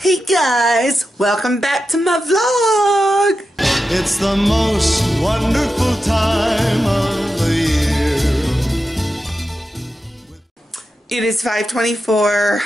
Hey guys, welcome back to my vlog. It's the most wonderful time of the year. It is 524.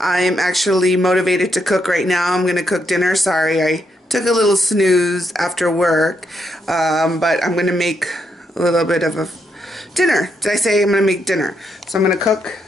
I am actually motivated to cook right now. I'm gonna cook dinner. Sorry, I took a little snooze after work, um, but I'm gonna make a little bit of a dinner. Did I say I'm gonna make dinner? So I'm gonna cook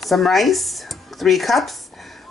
some rice, three cups.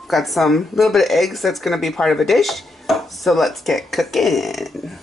Got some little bit of eggs that's gonna be part of a dish. So let's get cooking.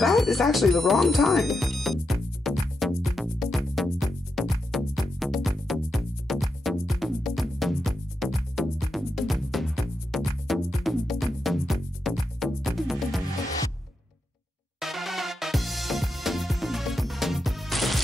That is actually the wrong time.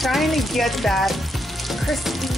Trying to get that crispy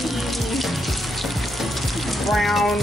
brown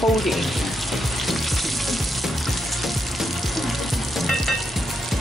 coating.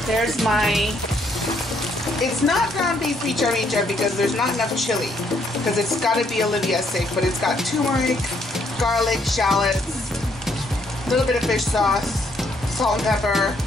There's my, it's not ground beef chicharrilla because there's not enough chili because it's got to be Olivia safe, but it's got turmeric, garlic, shallots, a little bit of fish sauce, salt and pepper,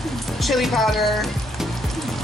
chili powder.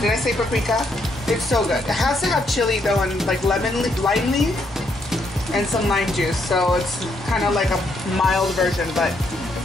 Did I say paprika? It's so good. It has to have chili though and like lemon leaf, lime leaf and some lime juice. So it's kind of like a mild version, but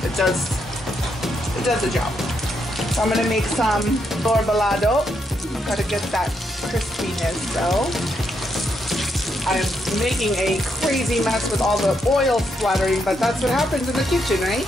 it does it does the job. So I'm gonna make some torbalado. Gotta get that crispiness though. I'm making a crazy mess with all the oil splattering, but that's what happens in the kitchen, right?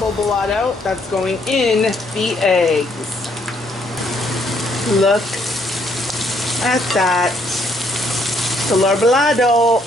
Torbalado, that's going in the eggs. Look at that. Torbalado.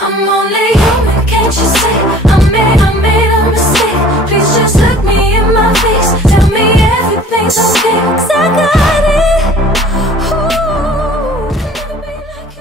I'm only human, can't you see? I made, I made a mistake. Please just look me in my face. Tell me everything's okay. Cause I got it. Ooh, like.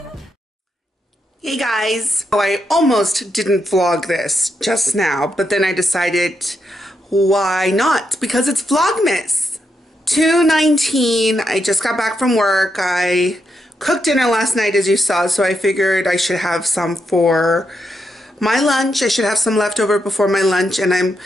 Hey guys! Oh, I almost didn't vlog this just now, but then I decided why not? Because it's Vlogmas! 219, I just got back from work. I cooked dinner last night as you saw, so I figured I should have some for my lunch. I should have some leftover before my lunch and I'm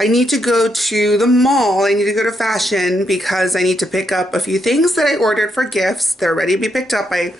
I need to go to the mall. I need to go to fashion because I need to pick up a few things that I ordered for gifts. They're ready to be picked up. I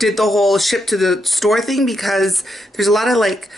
did the whole ship to the store thing because there's a lot of like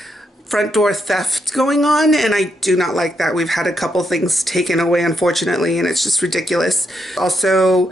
front door theft going on and I do not like that. We've had a couple things taken away unfortunately and it's just ridiculous. Also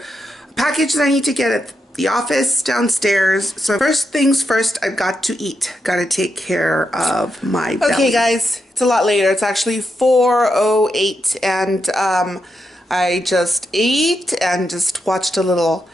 a package that I need to get at the office downstairs. So first things first, I've got to eat. Got to take care of my belly. Okay guys, it's a lot later. It's actually 4.08 and um, I just ate and just watched a little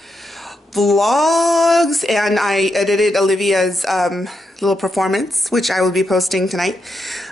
vlogs and I edited Olivia's um, little performance, which I will be posting tonight.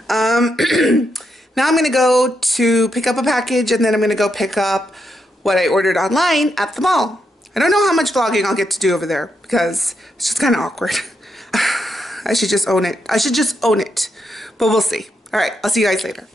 Um, now I'm going to go to pick up a package and then I'm going to go pick up what I ordered online at the mall. I don't know how much vlogging I'll get to do over there because it's just kind of awkward. I should just own it. I should just own it. But we'll see. All right, I'll see you guys later.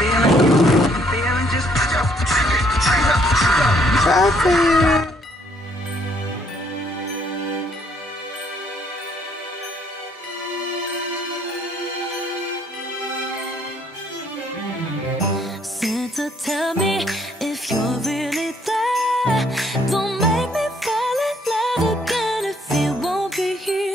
Feeling,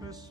Christmas.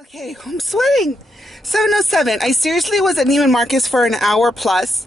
Okay, I'm sweating. 707. I seriously was at Neiman Marcus for an hour plus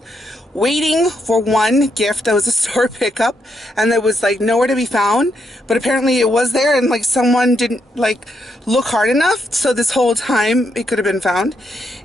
waiting for one gift that was a store pickup and that was like nowhere to be found but apparently it was there and like someone didn't like look hard enough so this whole time it could have been found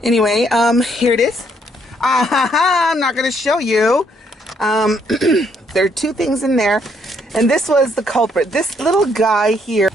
anyway um here it is ah ha, ha, i'm not gonna show you um there are two things in there and this was the culprit this little guy here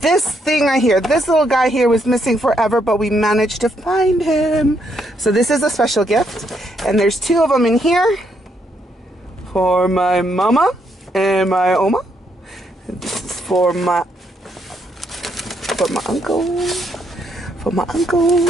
this thing right here, this little guy here was missing forever, but we managed to find him. So this is a special gift. And there's two of them in here for my mama and my oma. This is for my, for my uncle, for my uncle.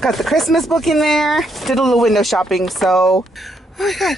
Got the Christmas book in there. Did a little window shopping, so, oh my God.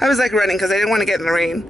I was like running because I didn't want to get in the rain.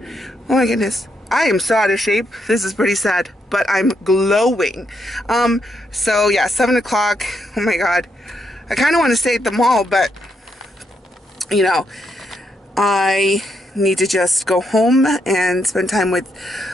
Oh my goodness. I am so out of shape. This is pretty sad, but I'm glowing. Um, so yeah, seven o'clock. Oh my god. I kind of want to stay at the mall, but you know, I need to just go home and spend time with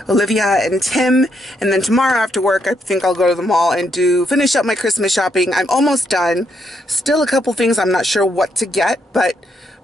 Olivia and Tim. And then tomorrow after work, I think I'll go to the mall and do finish up my Christmas shopping. I'm almost done. Still a couple things I'm not sure what to get, but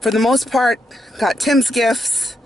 for the most part, got Tim's gifts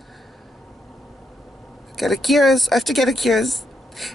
Get a Kira's. I have to get a Kira's.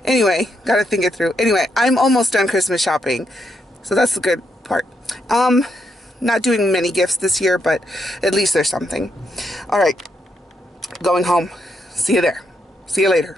Anyway, gotta think it through. Anyway, I'm almost done Christmas shopping. So that's the good part. Um, not doing many gifts this year, but at least there's something. All right, going home. See you there. See you later.